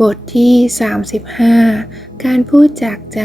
บทที่ 35 การพูดจากใจ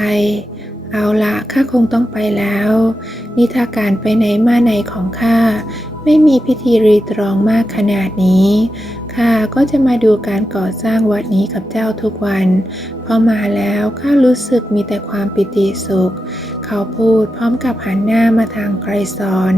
เอาละข้าคงต้องไปแล้ว นิทาการไปไหนมาไหนของข้าไม่มีพิธีรีตรองมากขนาดนี้ข้าก็จะมาดูการก่อสร้างวัดนี้กับเจ้าทุกวันพอมาแล้วข้ารู้สึกมีแต่ความปิติสุข เขาพูดพร้อมกับหันหน้ามาทางไกรสอน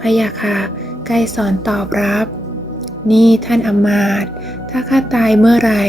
พยาค่ะไกรสอนตอบรับ นี่ท่านอมาตถ้าข้าตายเมื่อไหร่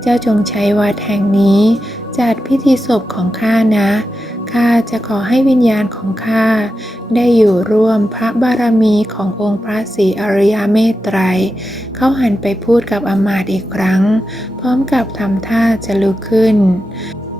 เจ้าจงใช้วัดแห่งนี้ จัดพิธีศพของข้านะ ข้าจะขอให้วิญญาณของข้า ได้อยู่ร่วมพระบารมีขององค์พระศรีอริยเมตไตร เขาหันไปพูดกับอมาตอีกครั้ง พร้อมกับทำท่าจะลุกขึ้น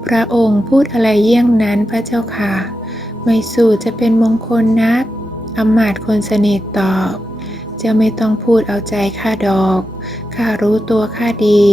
พระองค์พูดอะไรเยี่ยงนั้นพระเจ้าค่ะ ไม่สู่จะเป็นมงคลนักอมาตคนสนิทตอบ เจ้าไม่ต้องพูดเอาใจข้าดอก ข้ารู้ตัวข้าดี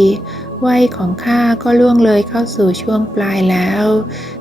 วัยของข้าก็ล่วงเลยเข้าสู่ช่วงปลายแล้ว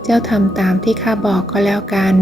เจ้าทำตามที่ข้าบอกก็แล้วกัน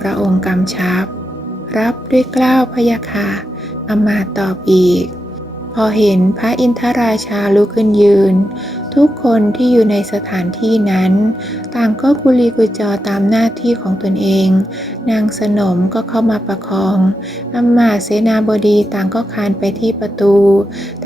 พระองค์กำชับ รับด้วยกล้าวพยะค่ะอมาตย์ตอบอีก พอเห็นพระอินทราชาลุกขึ้นยืน ทุกคนที่อยู่ในสถานที่นั้น ต่างก็กุลีกุจอตามหน้าที่ของตนเอง นางสนมก็เข้ามาประคองอำมาตย์เสนาบดีต่างก็คานไปที่ประตู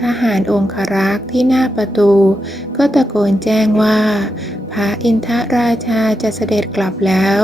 ทหารองครักษ์ที่หน้าประตู ก็ตะโกนแจ้งว่า พระอินทราชาจะเสด็จกลับแล้ว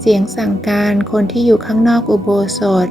เสียงสั่งการคนที่อยู่ข้างนอกอุโบสถ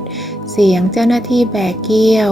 เสียงเจ้าหน้าที่แบกเกี้ยว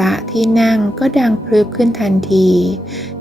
ระที่นั่งก็ดังพลึบขึ้นทันที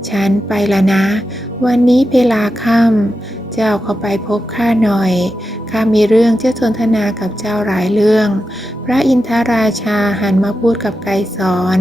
ฉันไปละนะ วันนี้เวลาค่ำเจ้าเข้าไปพบข้าหน่อย ข้ามีเรื่องจะสนทนากับเจ้าหลายเรื่อง พระอินทราชาหันมาพูดกับไกรสอน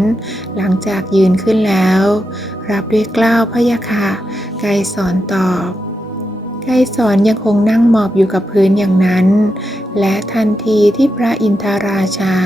หลังจากยืนขึ้นแล้ว รับด้วยกล้าวพะยะค่ะ ไกรสอนตอบไกรสอนยังคงนั่งหมอบอยู่กับพื้นอย่างนั้น และทันทีที่พระอินทราชา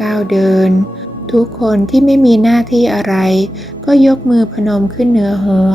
ก้าวเดิน ทุกคนที่ไม่มีหน้าที่อะไร ก็ยกมือพนมขึ้นเหนือหัว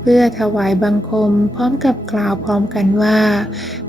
เพื่อถวายบังคมพร้อมกับกล่าวพร้อมกันว่า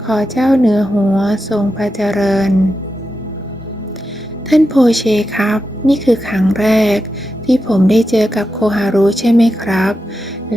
ขอเจ้าเหนือหัวทรงพระเจริญ ท่านโพเชครับ นี่คือครั้งแรก ที่ผมได้เจอกับโคฮารุใช่ไหมครับ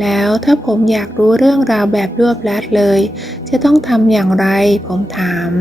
แล้วถ้าผมอยากรู้เรื่องราวแบบรวบลัดเลย จะต้องทำอย่างไรผมถาม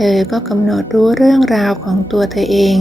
เธอก็กำหนดรู้เรื่องราวของตัวเธอเอง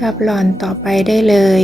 กับหล่อนต่อไปได้เลย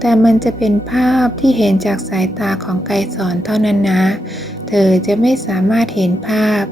แต่มันจะเป็นภาพที่เห็นจากสายตาของไกสอนเท่านั้นนะ เธอจะไม่สามารถเห็นภาพ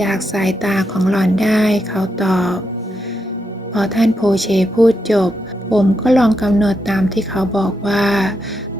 จากสายตาของหล่อนได้เขาตอบ พอท่านโพเชพูดจบ ผมก็ลองกำหนดตามที่เขาบอกว่า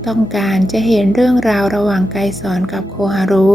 ต้องการจะเห็นเรื่องราวระหว่างไกสอนกับโคฮารุ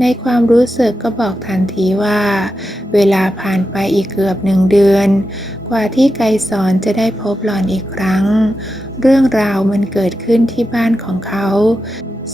ในความรู้สึกก็บอกทันทีว่า เวลาผ่านไปอีกเกือบหนึ่งเดือน กว่าที่ไกสอนจะได้พบหลอนอีกครั้ง เรื่องราวมันเกิดขึ้นที่บ้านของเขา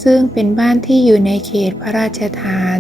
ซึ่งเป็นบ้านที่อยู่ในเขตพระราชฐาน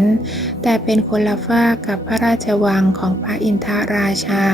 แต่เป็นคนละฝ้ากับพระราชวังของพระอินทราชา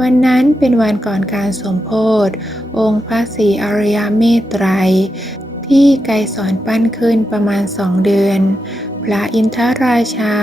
วันนั้นเป็นวันก่อนการสมโพธิองค์พระศรีอริยเมตไตร ที่ไกรสอนปั้นขึ้นประมาณสองเดือน พระอินทราชา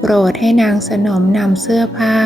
โปรดให้นางสนมนำเสื้อผ้า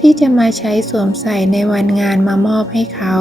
ที่จะมาใช้สวมใส่ในวันงานมามอบให้เขา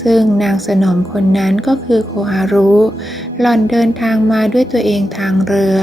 ซึ่งนางสนมคนนั้นก็คือโคฮารุ หล่อนเดินทางมาด้วยตัวเองทางเรือ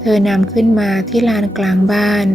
เธอนำขึ้นมาที่ลานกลางบ้าน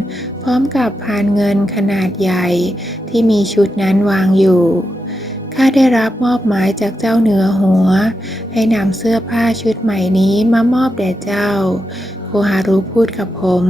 พร้อมกับพานเงินขนาดใหญ่ที่มีชุดนั้นวางอยู่ข้าได้รับมอบหมายจากเจ้าเหนือหัว ให้นำเสื้อผ้าชุดใหม่นี้มามอบแด่เจ้า ฮารุพูดกับผม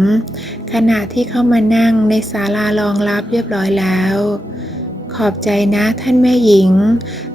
ขณะที่เข้ามานั่งในศาลารองรับเรียบร้อยแล้ว ขอบใจนะท่านแม่หญิง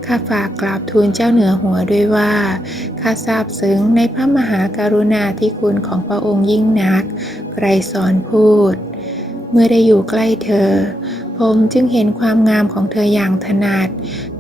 ข้าฝากกราบทูลเจ้าเหนือหัวด้วยว่า ข้าซาบซึ้งในพระมหากรุณาธิคุณของพระองค์ยิ่งนัก ไกรสอนพูด เมื่อได้อยู่ใกล้เธอ ผมจึงเห็นความงามของเธออย่างถนัด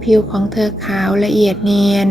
ผิวของเธอขาวละเอียดเนียน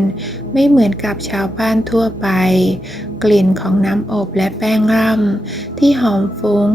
ไม่เหมือนกับชาวบ้านทั่วไป กลิ่นของน้ำอบและแป้งร่ำที่หอมฟุ้ง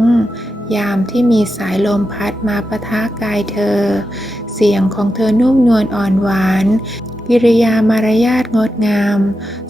ยามที่มีสายลมพัดมาปะทะกายเธอ เสียงของเธอนุ่มนวลอ่อนหวานกิริยามารยาทงดงาม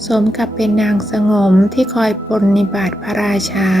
สมกับเป็นนางสงมที่คอยปรนิบัติพระราชา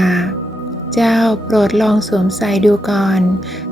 เจ้าโปรดลองสวมใส่ดูก่อน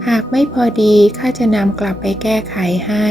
หากไม่พอดีข้าจะนำกลับไปแก้ไขให้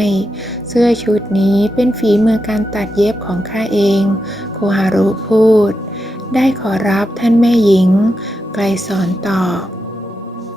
เสื้อชุดนี้เป็นฝีมือการตัดเย็บของข้าเอง โคฮารุพูด ได้ขอรับท่านแม่หญิง ไกลสอนตอบ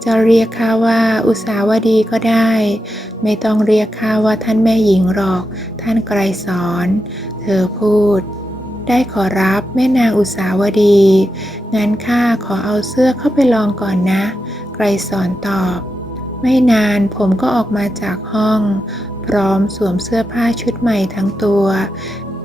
จะเรียกข้าว่าอุสาวดีก็ได้ ไม่ต้องเรียกข้าว่าท่านแม่หญิงหรอก ท่านไกรสอน เธอพูด ได้ขอรับแม่นางอุสาวดี งั้นข้าขอเอาเสื้อเข้าไปลองก่อนนะ ไกรสอนตอบ ไม่นานผมก็ออกมาจากห้อง พร้อมสวมเสื้อผ้าชุดใหม่ทั้งตัว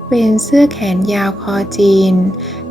เป็นเสื้อแขนยาวคอจีน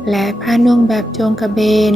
และผ้านุ่งแบบโจงกระเบน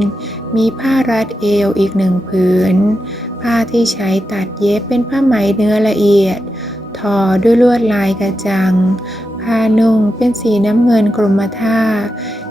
มีผ้ารัดเอวอีกหนึ่งผืน ผ้าที่ใช้ตัดเย็บเป็นผ้าไหมเนื้อละเอียด ทอด้วยลวดลายกระจัง ผ้านุ่งเป็นสีน้ำเงินกรมท่า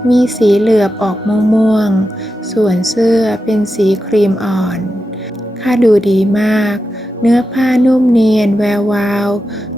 มีสีเหลือบออกม่วงๆ ส่วนเสื้อเป็นสีครีมอ่อน ค่าดูดีมาก เนื้อผ้านุ่มเนียนแวววาว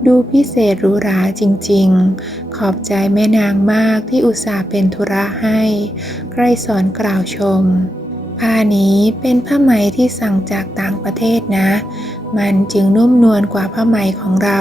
ดูพิเศษหรูหราจริงๆ ขอบใจแม่นางมากที่อุตส่าห์เป็นธุระให้ ใกล้สอนกล่าวชม ผ้านี้เป็นผ้าไหมที่สั่งจากต่างประเทศนะ มันจึงนุ่มนวลกว่าผ้าไหมของเรา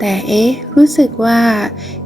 แต่เอ๊ะ รู้สึกว่า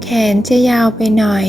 แขนจะยาวไปหน่อย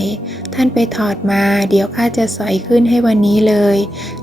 ท่านไปถอดมา เดี๋ยวข้าจะสอยขึ้นให้วันนี้เลย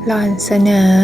หล่อนเสนอ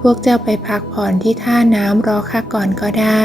พวกเจ้าไปพักผ่อนที่ท่าน้ำรอข้าก่อนก็ได้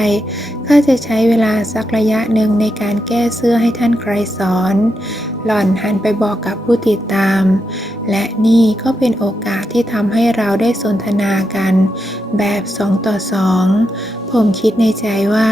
ข้าจะใช้เวลาสักระยะหนึ่งในการแก้เสื้อให้ท่านไกรสอน หล่อนหันไปบอกกับผู้ติดตาม และนี่ก็เป็นโอกาสที่ทำให้เราได้สนทนากัน แบบสองต่อสอง ผมคิดในใจว่า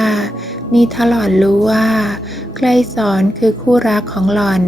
นี่ถ้าหล่อนรู้ว่าไกลสอนคือคู่รักของหล่อน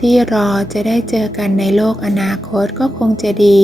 ที่รอจะได้เจอกันในโลกอนาคตก็คงจะดี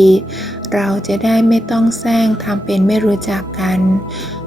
เราจะได้ไม่ต้องแซงทำเป็นไม่รู้จักกัน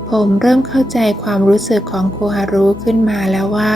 ผมเริ่มเข้าใจความรู้สึกของโคฮารุขึ้นมาแล้วว่า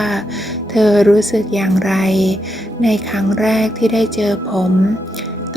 เธอรู้สึกอย่างไร ในครั้งแรกที่ได้เจอผม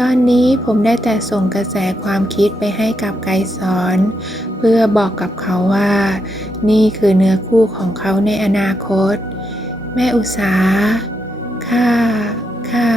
ตอนนี้ผมได้แต่ส่งกระแสความคิดไปให้กับไกรสอน เพื่อบอกกับเขาว่า นี่คือเนื้อคู่ของเขาในอนาคต แม่อุสาข้าข้า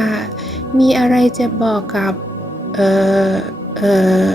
มีอะไรจะบอกกับ เออเออ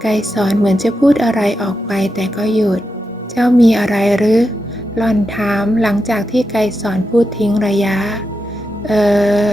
ไกสอนเหมือนจะพูดอะไรออกไปแต่ก็หยุด เจ้ามีอะไรหรือหล่อนถามหลังจากที่ไกสอนพูดทิ้งระยะ เออ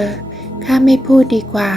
ข้าไม่พูดดีกว่า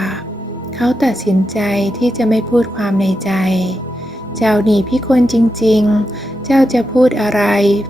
เขาตัดสินใจที่จะไม่พูดความในใจ เจ้าหนีพี่คนจริงๆ เจ้าจะพูดอะไร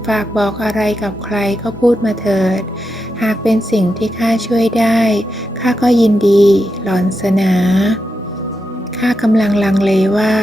ฝากบอกอะไรกับใครก็พูดมาเถิด หากเป็นสิ่งที่ข้าช่วยได้ ข้าก็ยินดี หลอนสนอข้ากำลังลังเลว่า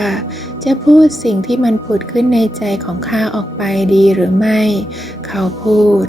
จะพูดสิ่งที่มันผุดขึ้นในใจของข้าออกไปดีหรือไม่ เขาพูด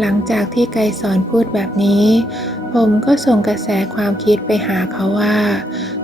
หลังจากที่ไกสอนพูดแบบนี้ ผมก็ส่งกระแสความคิดไปหาเขาว่า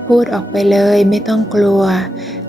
พูดออกไปเลยไม่ต้องกลัว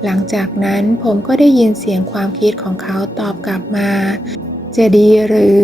หลังจากนั้นผมก็ได้ยินเสียงความคิดของเขาตอบกลับมา จะดีหรือ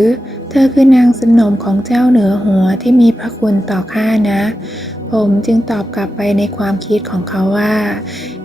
เธอคือนางสนมของเจ้าเหนือหัวที่มีพระคุณต่อข้านะ ผมจึงตอบกลับไปในความคิดของเขาว่า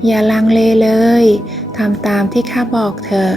อย่าลังเลเลยทำตามที่ข้าบอกเถอะ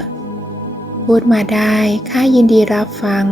พูดมาได้ ข้ายินดีรับฟัง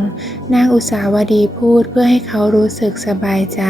นางอุสาวดีพูดเพื่อให้เขารู้สึกสบายใจ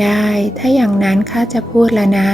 ได้ ถ้าอย่างนั้นข้าจะพูดแล้วนะ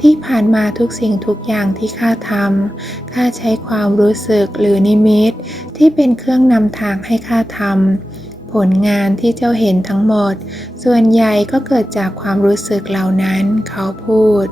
ที่ผ่านมาทุกสิ่งทุกอย่างที่ข้าทำข้าใช้ความรู้สึกหรือนิมิต ที่เป็นเครื่องนำทางให้ข้าทำผลงานที่เจ้าเห็นทั้งหมด ส่วนใหญ่ก็เกิดจากความรู้สึกเหล่านั้น เขาพูด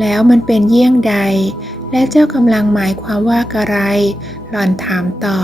แล้วมันเป็นเยี่ยงใด และเจ้ากำลังหมายความว่ากะไรหล่อนถามต่อ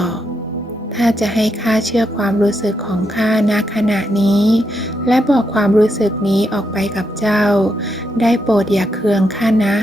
ถ้าจะให้ข้าเชื่อความรู้สึกของข้าณขณะนี้ และบอกความรู้สึกนี้ออกไปกับเจ้า ได้โปรดอย่าเคืองข้านะ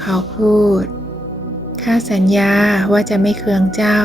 เขาพูดข้าสัญญาว่าจะไม่เคืองเจ้า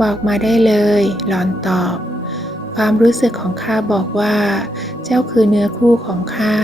บอกมาได้เลย หลอนตอบ ความรู้สึกของข้าบอกว่า เจ้าคือเนื้อคู่ของข้า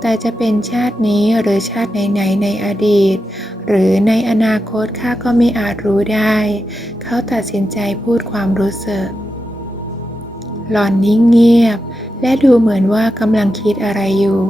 แต่จะเป็นชาตินี้หรือชาติไหนๆในอดีต หรือในอนาคตข้าก็ไม่อาจรู้ได้ เขาตัดสินใจพูดความรู้สึก หลอนนิ่งเงียบ และดูเหมือนว่ากำลังคิดอะไรอยู่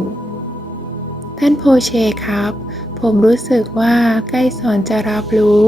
ท่านโพเชครับ ผมรู้สึกว่าใกล้สอนจะรับรู้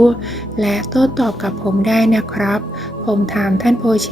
และโต้ตอบกับผมได้นะครับ ผมถามท่านโพเช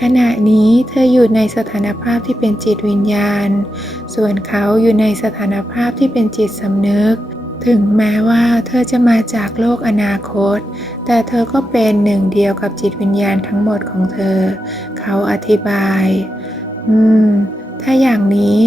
ขณะนี้เธออยู่ในสถานภาพที่เป็นจิตวิญญาณ ส่วนเขาอยู่ในสถานภาพที่เป็นจิตสำนึก ถึงแม้ว่าเธอจะมาจากโลกอนาคต แต่เธอก็เป็นหนึ่งเดียวกับจิตวิญญาณทั้งหมดของเธอ เขาอธิบาย อืม ถ้าอย่างนี้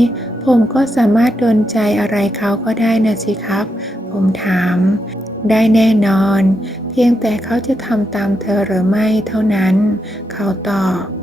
ผมก็สามารถโดนใจอะไรเขาก็ได้นะสิครับ ผมถาม ได้แน่นอน เพียงแต่เขาจะทำตามเธอหรือไม่เท่านั้น เขาตอบ